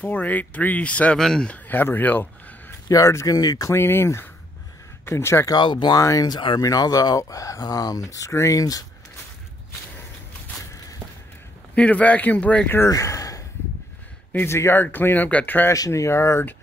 4837 Haverhill. Yard is going to need cleaning. Can check all the blinds, I mean all the um, screens. Need a vacuum breaker. Needs a yard cleanup. Got trash in the yard.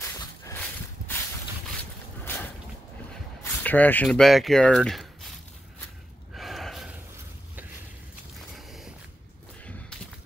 Trash in the backyard.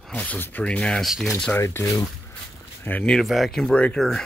House is pretty nasty inside too. I need a vacuum breaker.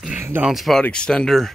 Downspout extender.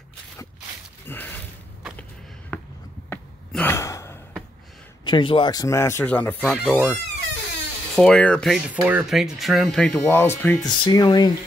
Change the locks and masters on the front door. Foyer, paint the foyer, paint the trim, paint the walls, paint the ceiling.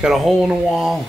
Got a hole in the wall.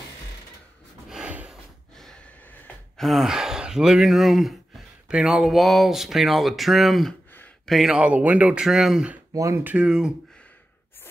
Uh, living room, paint all the walls, paint all the trim, paint all the window trim. One, two,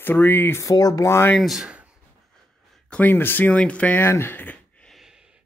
three, four blinds. Clean the ceiling fan.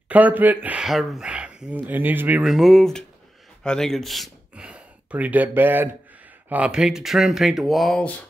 Carpet, it needs to be removed. I think it's pretty that bad. Uh, paint the trim, paint the walls.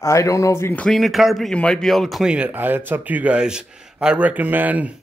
I don't know if you can clean the carpet. You might be able to clean it. I, it's up to you guys. I recommend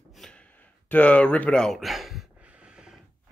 to rip it out.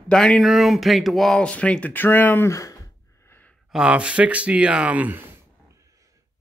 Dining room, paint the walls, paint the trim. Uh, fix the um,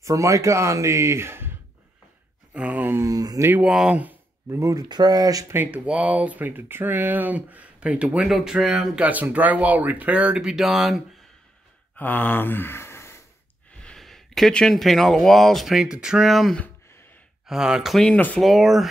Formica on the um, knee wall. Remove the trash, paint the walls, paint the trim, paint the window trim. Got some drywall repair to be done. Um, kitchen, paint all the walls, paint the trim, uh, clean the floor,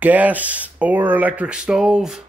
gas or electric stove.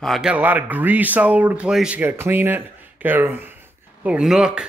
Uh, got a lot of grease all over the place. You got to clean it. Got a little nook.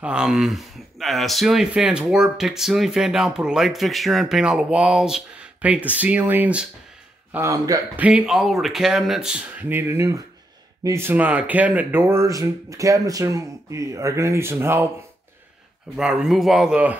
Um, uh, ceiling fan's warped. Take the ceiling fan down, put a light fixture in, paint all the walls, paint the ceilings. Um, got paint all over the cabinets. Need a new Need some uh, cabinet doors and cabinets are, are going to need some help. Uh, remove all the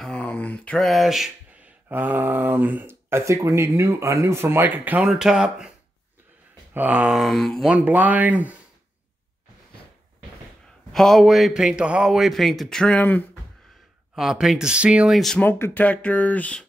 um, trash. Um, I think we need new a new Formica countertop. Um, one blind. Hallway, paint the hallway, paint the trim. Uh, paint the ceiling, smoke detectors.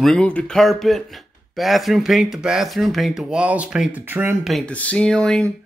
Remove the carpet. Bathroom, paint the bathroom, paint the walls, paint the trim, paint the ceiling.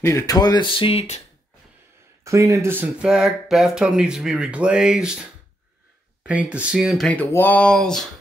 Need a toilet seat. Clean and disinfect. Bathtub needs to be reglazed. Paint the ceiling, paint the walls.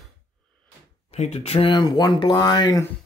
Paint the trim, one blind.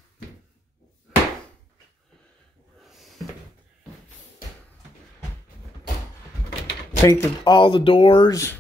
Paint all the doors.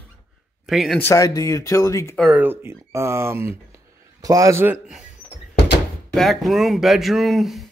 Paint inside the utility or um, closet, back room, bedroom.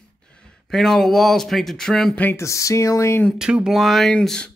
Paint all the walls, paint the trim, paint the ceiling, two blinds,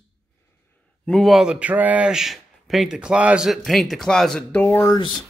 move all the trash, paint the closet, paint the closet doors,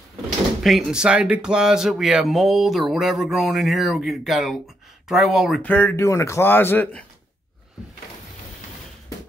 paint inside the closet. We have mold or whatever growing in here. We got a drywall repair to do in the closet.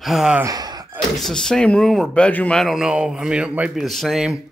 Uh, it's the same room or bedroom, I don't know. I mean, it might be the same.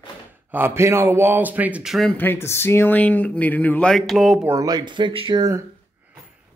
Uh, paint all the walls, paint the trim, paint the ceiling. Need a new light globe or a light fixture.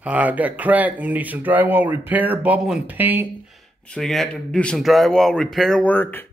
Uh, got crack, we need some drywall repair, bubble and paint. So you're gonna have to do some drywall repair work.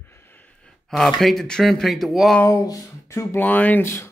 Uh, paint the trim, paint the walls, two blinds.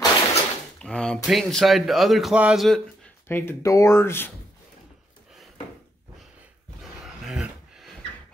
Uh, paint inside the other closet, paint the doors.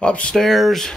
Upstairs.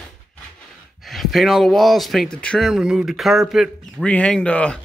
Paint all the walls, paint the trim, remove the carpet, rehang the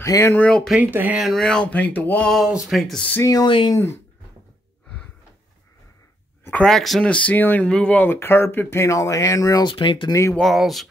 handrail, paint the handrail, paint the walls, paint the ceiling. Cracks in the ceiling, remove all the carpet, paint all the handrails, paint the knee walls.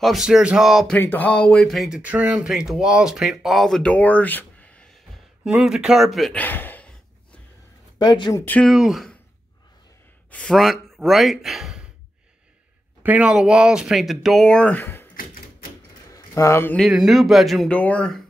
Upstairs hall, paint the hallway, paint the trim, paint the walls, paint all the doors. Remove the carpet. Bedroom two, front right. Paint all the walls, paint the door. Um, need a new bedroom door.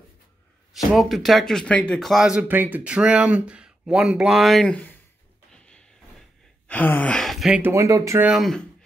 Smoke detectors, paint the closet, paint the trim. One blind. Uh, paint the window trim.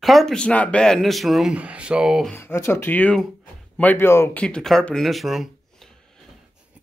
Carpet's not bad in this room, so that's up to you. Might be able to keep the carpet in this room.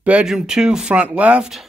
Bedroom two, front left.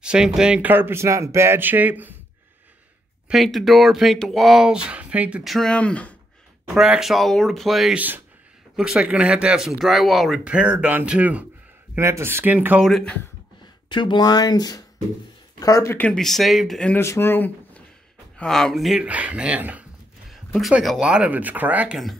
Same thing, carpet's not in bad shape. Paint the door, paint the walls, paint the trim. Cracks all over the place. Looks like you're gonna have to have some drywall repair done too. Gonna have to skin coat it. Two blinds. Carpet can be saved in this room. Um, need, man, looks like a lot of it's cracking.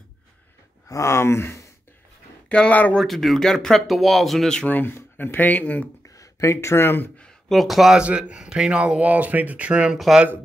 Um, got a lot of work to do. Got to prep the walls in this room and paint and paint trim. Little closet, paint all the walls, paint the trim, closet.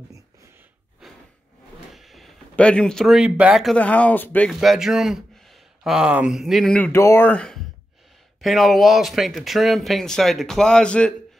Bedroom three, back of the house, big bedroom. Um, need a new door. Paint all the walls, paint the trim, paint inside the closet.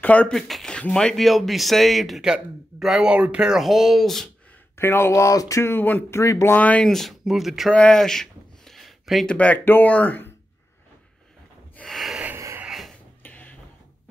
Carpet might be able to be saved. Got drywall repair holes. Paint all the walls, two, one, three blinds. Move the trash. Paint the back door.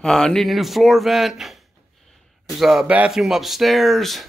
Uh, need a new floor vent. There's a bathroom upstairs.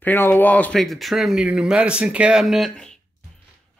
Paint all the walls, paint the trim. Need a new medicine cabinet.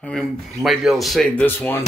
I mean, might be able to save this one.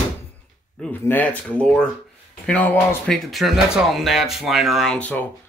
Ooh, gnats galore. Paint all the walls, paint the trim. That's all gnats flying around, so...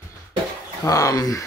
Um...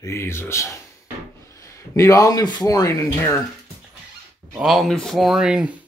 Jesus. Need all new flooring in here. All new flooring.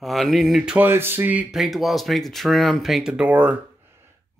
Uh, need a new toilet seat. Paint the walls, paint the trim, paint the door.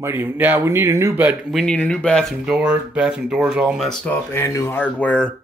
Might even, yeah, we need a new bed. We need a new bathroom door. Bathroom door's all messed up and new hardware.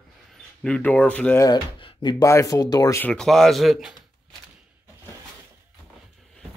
New door for that. Need bifold doors for the closet.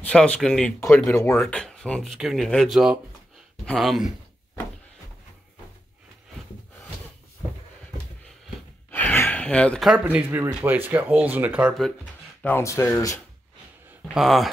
This house is going to need quite a bit of work. So I'm just giving you a heads up. Um, yeah, the carpet needs to be replaced. Got holes in the carpet downstairs. Uh,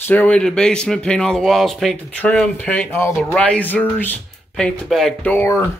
stairway to the basement, paint all the walls, paint the trim, paint all the risers, paint the back door.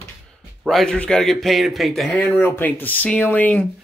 Risers got to get painted, paint the handrail, paint the ceiling.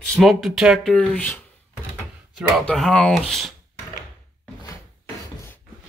Smoke detectors throughout the house.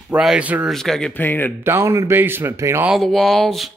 Risers got to get painted down in the basement, paint all the walls.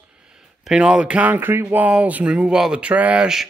Paint all the concrete walls and remove all the trash.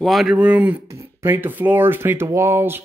Laundry room, paint the floors, paint the walls.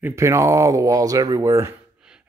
You can paint all the walls everywhere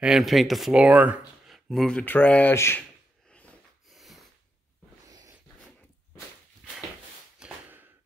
and paint the floor, remove the trash.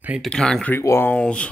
Paint the concrete walls.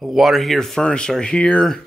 The water heater furnace are here.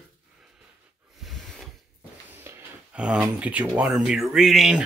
Um, get your water meter reading.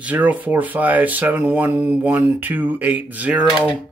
zero four five seven one one two eight zero.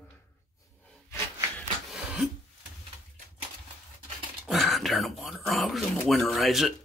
Winterize it.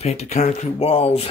Paint the concrete walls.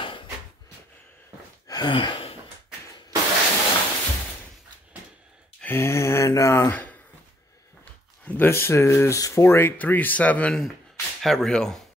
And uh, this is 4837 Haverhill.